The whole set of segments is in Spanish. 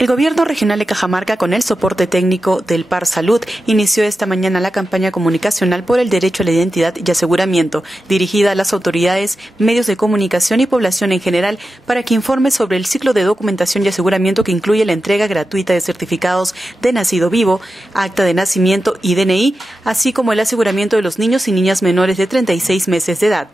El gobierno regional de Cajamarca, con el soporte técnico del PAR Salud, inició esta mañana la campaña comunicacional por el derecho a la identidad y aseguramiento, dirigida a las autoridades, medios de comunicación y población en general, para que informe sobre el ciclo de documentación y aseguramiento que incluye la entrega gratuita de certificados de nacido vivo, acta de nacimiento y DNI, así como el aseguramiento de los niños y niñas menores de 36 meses de edad.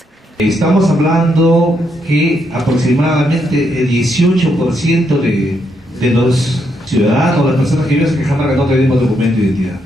Estamos hablando que aproximadamente el 18% de de los ciudadanos, las personas que viven en Cajamarca no tenemos documento de identidad.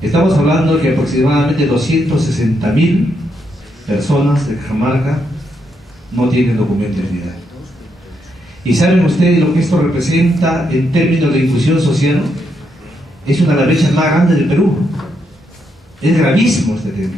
Estamos hablando que aproximadamente 260 mil personas de Cajamarca no tienen documento de identidad. ¿Y saben ustedes lo que esto representa en términos de inclusión social? Es una de las brechas más grandes del Perú. Es gravísimo este tema.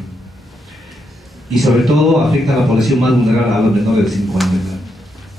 Y sobre todo afecta a la población más vulnerable, a los menores de 5 años de edad.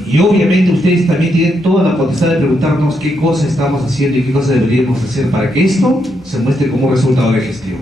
Y obviamente ustedes también tienen toda la potestad de preguntarnos qué cosas estamos haciendo y qué cosas deberíamos hacer para que esto se muestre como resultado de gestión.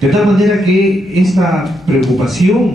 De tal manera que esta preocupación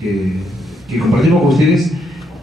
que, compartimos con ustedes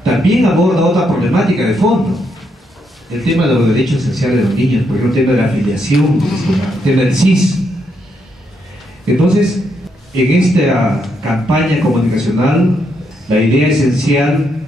también aborda otra problemática de fondo. El tema de los derechos esenciales de los niños, por el tema de la afiliación, el tema del CIS. Entonces, en esta campaña comunicacional la idea esencial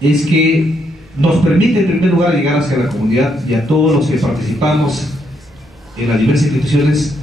es que nos permite en primer lugar llegar hacia la comunidad y a todos los que participamos en las diversas instituciones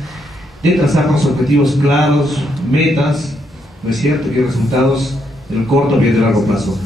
de trazarnos objetivos claros, metas, ¿no es cierto?, que resultados en el corto, medio y largo plazo.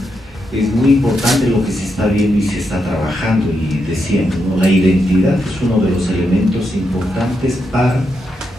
Es muy importante lo que se está viendo y se está trabajando y decían, la identidad es uno de los elementos importantes para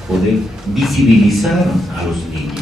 poder visibilizar a los niños,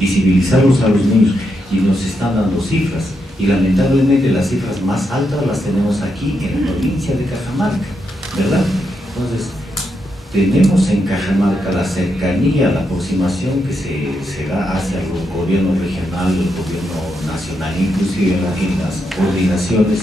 visibilizarlos a los niños y nos están dando cifras. Y lamentablemente las cifras más altas las tenemos aquí en la provincia de Cajamarca, ¿verdad? Entonces, tenemos en Cajamarca la cercanía, la aproximación que se, da hacia el gobierno regional, el gobierno nacional, inclusive las coordinaciones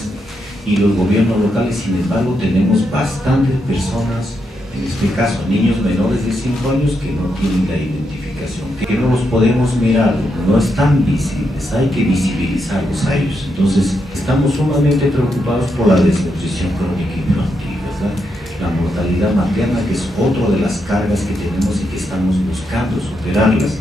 y los gobiernos locales, sin embargo, tenemos bastantes personas en este caso niños menores de 5 años que no tienen la identificación, que no los podemos mirar, no están visibles, hay que visibilizarlos a ellos. Entonces, estamos sumamente preocupados por la desnutrición crónica infantil, ¿verdad? La mortalidad materna, que es otra de las cargas que tenemos y que estamos buscando superarlas.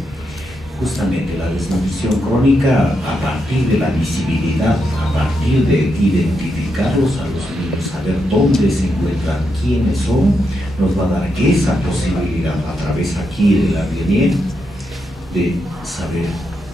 Justamente la desnutrición crónica a partir de la visibilidad, a partir de identificarlos a los niños, saber dónde se encuentran, quiénes son, nos va a dar esa posibilidad a través aquí de la de saber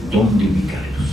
dónde ubicarlos.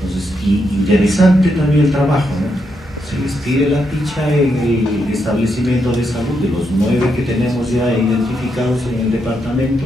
Entonces, interesante también el trabajo, ¿no? Se les pide la ficha en el establecimiento de salud de los nueve que tenemos ya identificados en el departamento.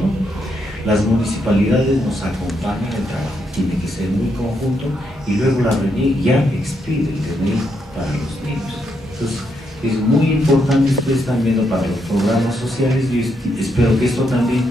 Las municipalidades nos acompañan el trabajo, tiene que ser muy conjunto y luego la RENI ya expide el DNI para los niños. Entonces, es muy importante, ustedes están viendo para los programas sociales y espero que esto también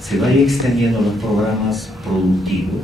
se vaya extendiendo a los programas productivos,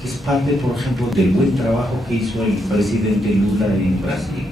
que es parte, por ejemplo, del buen trabajo que hizo el presidente Lula en Brasil.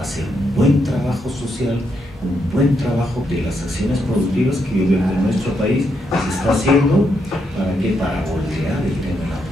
Hacer un buen trabajo social, un buen trabajo de las acciones productivas que yo veo que en nuestro país se está haciendo para que para voltear el tema de la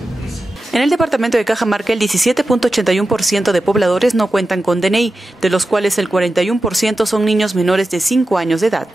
en el departamento de Cajamarca, el 17.81% de pobladores no cuentan con DNI, de los cuales el 41% son niños menores de 5 años de edad.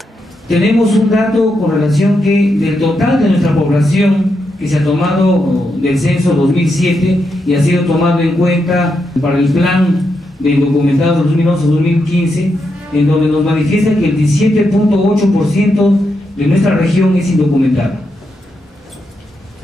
Tenemos un dato con relación que del total de nuestra población que se ha tomado del censo 2007 y ha sido tomado en cuenta para el plan de indocumentados 2011-2015, en donde nos manifiesta que el 17.8% de nuestra región es indocumentada.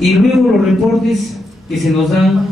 Y luego los reportes que se nos dan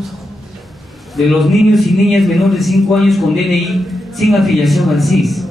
de los niños y niñas menores de 5 años con DNI sin afiliación al CIS.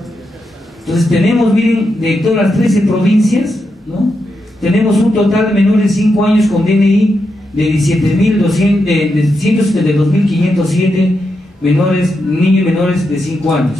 Entonces tenemos, miren, de todas las 13 provincias, ¿no? tenemos un total de menores de 5 años con DNI de 17.200, de, de 172.507 menores, niños menores de 5 años,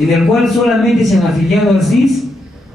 en el cual solamente se han afiliado al CIS,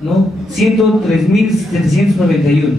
¿no? 103.791,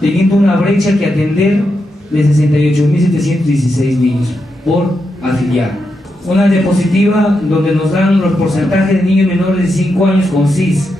teniendo una brecha que atender de 68.716 niños por afiliar. Una diapositiva donde nos dan los porcentajes de niños menores de 5 años con CIS,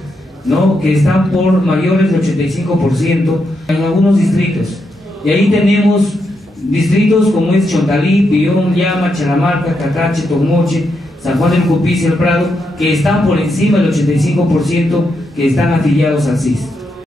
¿no? que están por mayores del 85% en algunos distritos. Y ahí tenemos distritos como es Chontalí, Pillón, Llama, Chalamarca, Cacache, Tomoche, San Juan del Cupiz, El Prado, que están por encima del 85% que están afiliados al CIS.